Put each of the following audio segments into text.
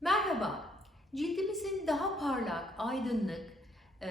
Merhaba, cildimizin daha parlak, aydınlık, e,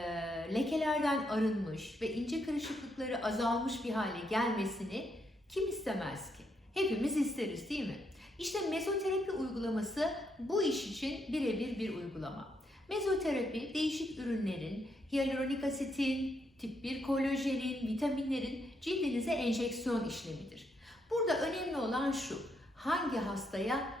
lekelerden arınmış ve ince kırışıklıkları azalmış bir hale gelmesini kim istemez ki? Hepimiz isteriz değil mi? İşte mezoterapi uygulaması bu iş için birebir bir uygulama. Mezoterapi değişik ürünlerin, hyaluronik asitin, tip 1 kolajenin, vitaminlerin cildinize enjeksiyon işlemidir. Burada önemli olan şu, hangi hastaya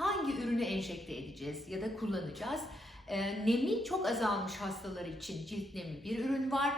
hangi ürünü enjekte edeceğiz ya da kullanacağız. Ee, nemi çok azalmış hastalar için cilt nemi bir ürün var.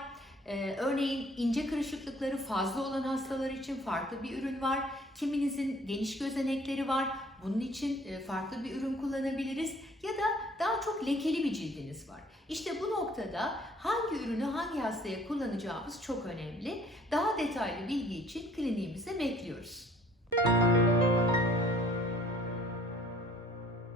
Ee, örneğin ince kırışıklıkları fazla olan hastalar için farklı bir ürün var. Kiminizin geniş gözenekleri var. Bunun için e, farklı bir ürün kullanabiliriz. Ya da daha çok lekeli bir cildiniz var. İşte bu noktada hangi ürünü hangi hastaya kullanacağımız çok önemli. Daha detaylı bilgi için kliniğimize.